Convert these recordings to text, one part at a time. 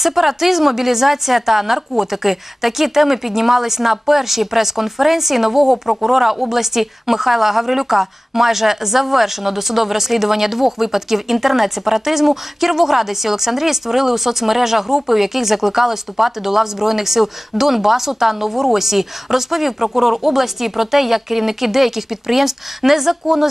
Сепаратизм, мобілізація та наркотики. Такі теми піднімались на першій прес-конференції нового прокурора області Михайла Гаврилюка. Майже завершено досудове розслідування двох випадків інтернет-сепаратизму. Кіровоградець і Олександрії створили у соцмережах групи, у яких закликали вступати до лав збройних сил Донбасу та Новоросії. Розповів прокурор області про те, як керівники деяких підприємств незаконно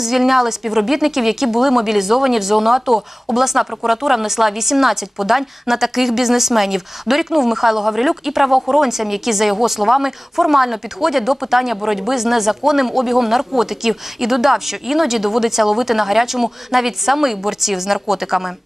звільняли співробітників, які були мобілізовані в зону АТО. Обласна прокуратура внесла 18 подань на таких бізнесменів. Дорікнув Михайло Гаврилюк і правоохоронцям, які, за його словами, формально підходять до питання боротьби з незаконним обігом наркотиків. І додав, що іноді доводиться ловити на гарячому навіть самих борців з наркотиками.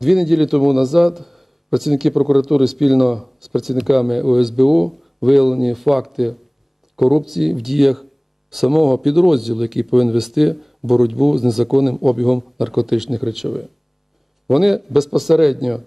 Дві неділі тому назад працівники прокуратури спільно з працівниками ОСБУ виявлені факти корупції в діях самого підрозділу, який повинен вести боротьбу з незаконним обігом наркотичних речовин. Вони безпосередньо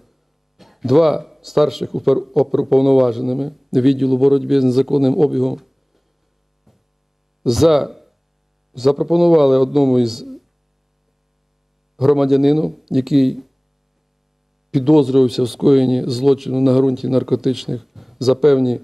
два старших оперуповноваженими відділу боротьби з незаконним обігом за, запропонували одному із громадянину, який підозрювався в скоєнні злочину на ґрунті наркотичних за певні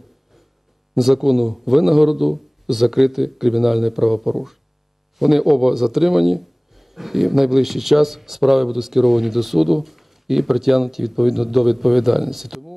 незаконну винагороду закрити кримінальне правопорушення. Вони оба затримані, і в найближчий час справи будуть скеровані до суду і притягнуті відповідно до відповідальності. Тому